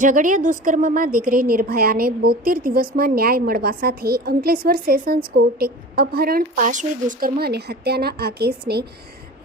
ઝઘડિયા દુષ્કર્મમાં દીકરી નિર્ભયાને બોતેર દિવસમાં ન્યાય મળવા સાથે અંકલેશ્વર સેશન્સ કોર્ટે અપહરણ પાશવી દુષ્કર્મ અને હત્યાના આ કેસને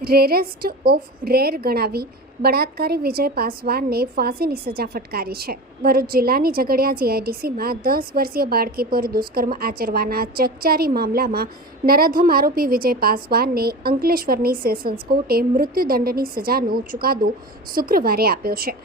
રેરેસ્ટ ઓફ રેર ગણાવી બળાત્કારી વિજય પાસવાનને ફાંસીની સજા ફટકારી છે. ભરૂચ જિલ્લાની ઝઘડિયા જીઆઈડીસીમાં દસ વર્ષીય બાળકી પર દુષ્કર્મ આચરવાના ચકચારી મામલામાં નરાધમ આરોપી વિજય પાસવાનને અંકલેશ્વરની સેશન્સ કોર્ટે મૃત્યુદંડની સજાનો ચુકાદો શુક્રવારે આપ્યો છે.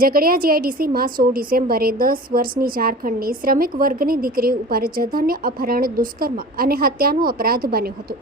ઝઘડિયા જીઆઈડીસીમાં સો ડિસેમ્બરે દસ વર્ષની ઝારખંડની શ્રમિક વર્ગની દીકરી ઉપર જધન્ય અપહરણ, દુષ્કર્મ અને હત્યાનો અપરાધ બન્યો હતો.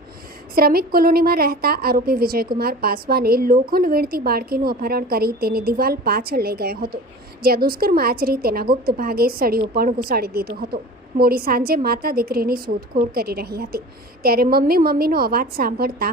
શ્રમિક કોલોનીમાં રહેતા આરોપી વિજયકુમાર પાસવાને લોખંડ વીણતી બાળકીનું અપહરણ કરી તેની દિવાલ પાછળ લઈ ગયો હતો, જ્યાં દુષ્કર્મ આચરી તેના ગુપ્ત ભાગે સળિયો પણ ઘુસાડી દીધો હતો. મોડી સાંજે માતા દીકરીની શોધખોળ કરી રહી હતી. ત્યારે મમ્મી મમ્મીનો અવાજ સાંભળતા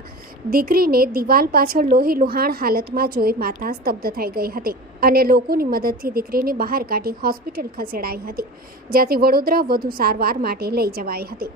દીકરીને દિવાલ પાછળ લોહી લુહાણ હાલતમાં જોઈ માતા સ્તબ્ધ થઈ ગઈ હતી અને લોકોની મદદથી દીકરીને બહાર કાઢી હોસ્પિટલ ખસેડાઈ હતી, જ્યાંથી વડોદરા વધુ સારવાર માટે લઈ જવાઈ હતી.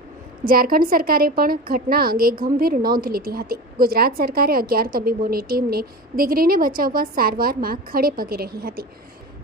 ઝારખંડ સરકારે પણ ઘટના અંગે ગંભીર નોંધ લીધી હતી. ગુજરાત સરકારે અગિયાર તબીબોની ટીમને દીકરીને બચાવવા સારવારમાં ખડે પગે રહી હતી.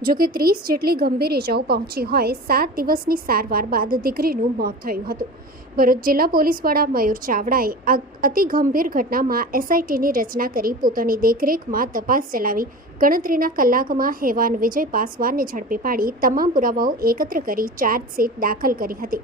જોકે ત્રીસ જેટલી ગંભીર ઇજાઓ પહોંચી હોય, સાત દિવસની સારવાર બાદ દીકરીનું મોત થયું હતું. ભરૂચ જિલ્લા પોલીસ વડા મયુર ચાવડાએ આ અતિ ગંભીર ઘટનામાં એસઆઈટીની રચના કરી પોતાની દેખરેખમાં તપાસ ચલાવી ગણતરીના કલાકમાં હેવાન વિજય પાસવાનને ઝડપી પાડી તમામ પુરાવાઓ એકત્ર કરી ચાર્જશીટ દાખલ કરી હતી.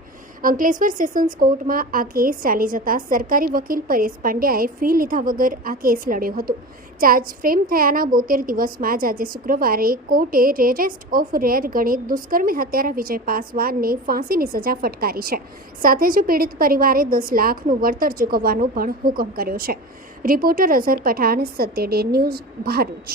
અંકલેશ્વર સેશન્સ કોર્ટમાં આ કેસ ચાલી જતા સરકારી વકીલ પરેશ પાંડ્યાએ ફી લીધા વગર આ કેસ લડ્યો હતો. ચાર્જ ફ્રેમ થયાના બોતેર દિવસમાં જ આજે શુક્રવારે કોર્ટે રેરેસ્ટ ઓફ રેર ગણિત દુષ્કર્મી હત્યારા વિજય પાસવાનને ફાંસીની સજા ફટકારી છે. સાથે જ પીડિત પરિવારે દસ લાખનું વળતર ચૂકવવાનો પણ હુકમ કર્યો છે. Reporter Azhar Pathan, Satyaday news Bharuch.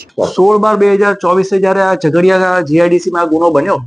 સોળ બાર બે હજાર ચોવીસે જ્યારે આ ઝઘડિયા જીઆઈડીસીમાં ગુનો બન્યો,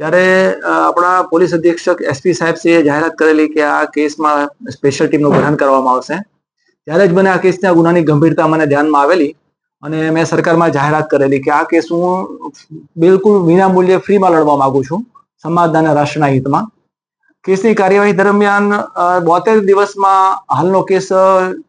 ત્યારે આપણા પોલીસ અધિક્ષક એસપી સાહેબ શ્રીએ જાહેરાત કરેલી કે આ કેસમાં સ્પેશિયલ ટીમનું ગઠન કરવામાં આવશે. ત્યારે જ મને આ કેસના ગુનાની ગંભીરતા મને ધ્યાનમાં આવેલી અને મેં સરકારમાં જાહેરાત કરેલી કે આ કેસ હું બિલકુલ વિનામૂલ્યે ફ્રીમાં લડવા માંગુ છું સમાજના અને રાષ્ટ્રના હિતમાં. કેસની કાર્યવાહી દરમિયાન બોતેર દિવસમાં હાલનો કેસ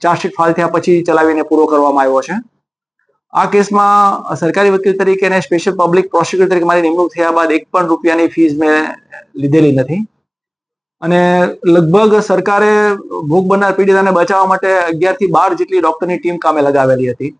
ચાર્જશીટ ફાઇલ થયા પછી ચલાવીને પૂરો કરવામાં આવ્યો છે. આ કેસમાં સરકારી વકીલ તરીકે અને સ્પેશિયલ પબ્લિક પ્રોસિક્યુટર તરીકે મારી નિમણૂક થયા બાદ એક પણ રૂપિયાની ફીસ મેં લીધેલી નથી. અને લગભગ સરકારે ભોગ બનનાર પીડિતાને બચાવવા માટે અગિયારથી બાર જેટલી ડોક્ટરની ટીમ કામે લગાવેલી હતી.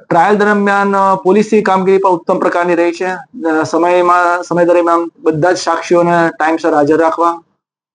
ટ્રાયલ દરમિયાન પોલીસની કામગીરી પણ ઉત્તમ પ્રકારની રહી છે. સમયમાં, સમય દરમિયાન બધા જ સાક્ષીઓને ટાઈમસર હાજર રાખવા,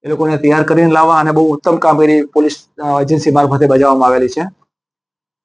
એ લોકોને તૈયાર કરીને લાવવા અને બહુ ઉત્તમ કામગીરી પોલીસ એજન્સી મારફતે બજાવવામાં આવેલી છે.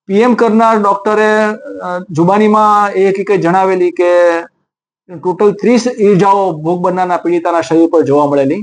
પીએમ કરનાર ડોક્ટરે જુબાનીમાં એ હકીકત જણાવેલી કે ટોટલ ત્રીસ ઈજાઓ ભોગ બનનારના પીડિતાના શરીર પર જોવા મળેલી.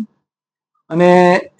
અને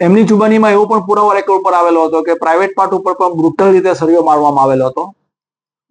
એમની જુબાનીમાં એવો પણ પુરાવો રેકોર્ડ પર આવેલો હતો કે પ્રાઇવેટ પાર્ટ ઉપર પણ બ્રુટલ રીતે સળિયો મારવામાં આવેલો હતો.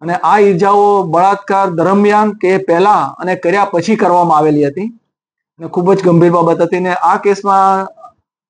અને આ ઈજાઓ બળાત્કાર દરમિયાન કે પહેલા અને કર્યા પછી કરવામાં આવેલી હતી. અને ખૂબ જ ગંભીર બાબત હતી ને આ કેસમાં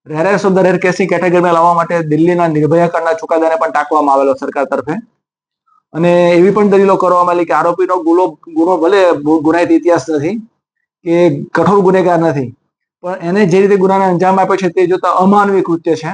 રેરેસ ઓફ ધ રેર કેસની કેટેગરીમાં લાવવા માટે દિલ્હીના નિર્ભયા કાંડના ચુકાદાને પણ ટાંકવામાં આવેલો સરકાર તરફે. અને એવી પણ દલીલો કરવામાં આવી કે આરોપીનો ગુનો ગુનો ભલે ગુનાહિત ઇતિહાસ નથી, કે કઠોર ગુનેગાર નથી, પણ એને જે રીતે ગુનાને અંજામ આપ્યો છે તે જોતા અમાનવી કૃત્ય છે.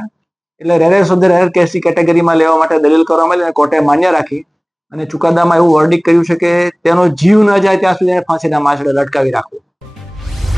એટલે રેરેર ઓફ રેરેર રેર કેસની કેટેગરીમાં લેવા માટે દલીલ કરવામાં આવી અને કોર્ટે માન્ય રાખી અને ચુકાદામાં એવું વર્ડિક કર્યું છે કે તેનો જીવ ન જાય ત્યાં સુધી ફાંસીના માછડે લટકાવી રાખવું.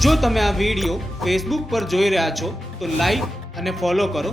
જો તમે આ વીડિયો ફેસબુક પર જોઈ રહ્યા છો, તો લાઈક અને ફોલો કરો.